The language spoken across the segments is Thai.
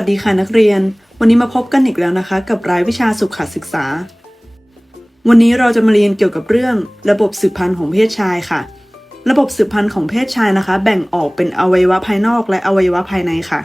วัสดีค่ะนักเรียน วันนี้มาพบกันอีกแล้วนะคะ กับรายวิชาสุขศึกษา วันนี้เราจะมาเรียนเกี่ยวกับเรื่อง ระบบสืบพันธุ์ของเพศชายค่ะ ระบบสืบพันธุ์ของเพศชายนะคะ แบ่งออกเป็นอวัยวะภายนอกและอวัยวะภายในค่ะ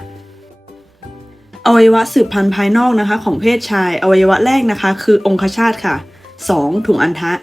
อวัยวะสืบพันธุ์ภายนอกนะคะ ของเพศชาย อวัยวะแรกนะคะ คือองคชาตค่ะ 2. ถุงอัณฑะ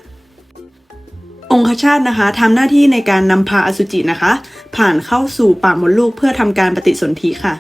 องคชาตนะคะทำหน้าที่ในการนำพาอสุจินะคะ ผ่านเข้าสู่ปากมดลูกเพื่อทำการปฏิสนธิค่ะ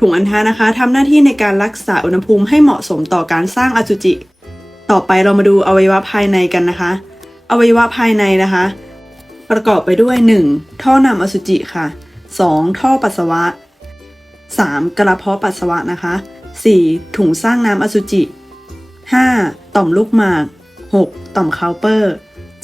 ถุงอัณฑะนะคะทำหน้าที่ในการรักษาอุณหภูมิให้เหมาะสมต่อการสร้างอสุจิ ต่อไปเรามาดูอวัยวะภายในกันนะคะ อวัยวะภายในนะคะ ประกอบไปด้วย 1. ท่อนำอสุจิค่ะ 2. ท่อปัสสาวะ 3. กระเพาะปัสสาวะนะคะ 4. ถุงสร้างน้ำอสุจิ 5. ต่อมลูกหมาก 6. ต่อมคาวเปอร์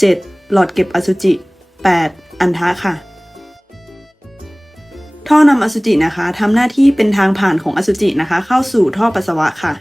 7. หลอดเก็บอสุจิ 8. อันทะค่ะ ท่อนำอสุจินะคะทำหน้าที่เป็นทางผ่านของอสุจินะคะ เข้าสู่ท่อปัสสาวะค่ะ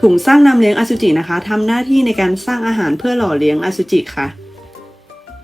ถุงสร้างนำเลี้ยงอสุจินะคะทำหน้าที่ในการสร้างอาหารเพื่อหล่อเลี้ยงอสุจิค่ะ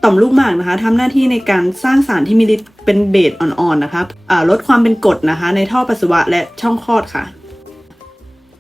ต่อมลูกหมากนะคะทำหน้าที่ในการสร้างสารที่มีฤทธิ์เป็นเบสอ่อนๆนะคะอ่าลดความเป็นกรดนะคะ ในท่อปัสสาวะและช่องคลอดค่ะ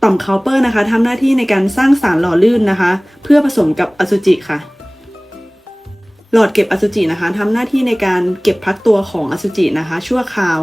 ต่อมเคาน์เปอร์นะคะทำหน้าที่ในการสร้างสารหล่อลื่นนะคะ เพื่อผสมกับอสุจิค่ะ หลอดเก็บอสุจินะคะทำหน้าที่ในการเก็บพักตัวของอสุจินะคะ ชั่วคราว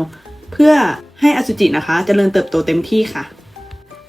เพื่อให้อสุจินะคะเจริญเติบโตเต็มที่ค่ะ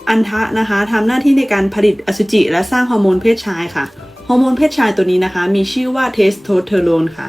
อันทะนะคะทำหน้าที่ในการผลิตอสุจิ และสร้างฮอร์โมนเพศชายค่ะฮอร์โมนเพศชายตัวนี้นะคะ มีชื่อว่าเทสโทสเตอโรนค่ะ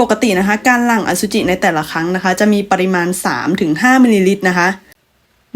ปกตินะคะ การหลั่งอสุจิในแต่ละครั้งนะคะ จะมีปริมาณ 3-5มิลลิลิตรนะคะ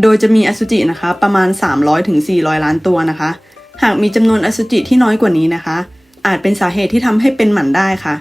โดยจะมีอสุจินะคะ ประมาณ 300-400ถึง400ล้านตัวนะคะ หากมีจำนวนอสุจิที่น้อยกว่านี้นะคะ อาจเป็นสาเหตุที่ทำให้เป็นหมันได้ค่ะ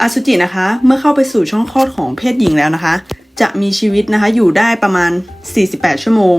อสุจินะคะ เมื่อเข้าไปสู่ช่องคลอดของเพศหญิงแล้วนะคะ จะมีชีวิตนะคะอยู่ได้ประมาณ 48 ชั่วโมง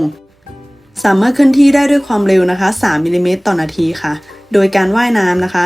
สามารถเคลื่อนที่ได้ด้วยความเร็วนะคะ 3 มิลลิเมตรต่อนาทีค่ะ โดยการว่ายน้ำนะคะ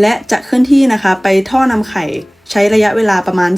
และจะเคลื่อนที่นะคะไปท่อนำไข่ใช้ระยะเวลาประมาณ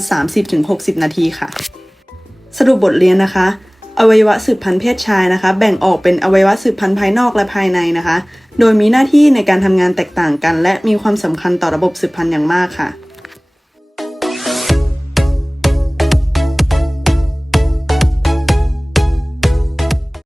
30-60 นาทีค่ะ สรุปบทเรียนนะคะอวัยวะสืบพันธุ์เพศชายนะคะ แบ่งออกเป็นอวัยวะสืบพันธุ์ภายนอกและภายในนะคะ โดยมีหน้าที่ในการทำงานแตกต่างกัน และมีความสำคัญต่อระบบสืบพันธุ์อย่างมากค่ะ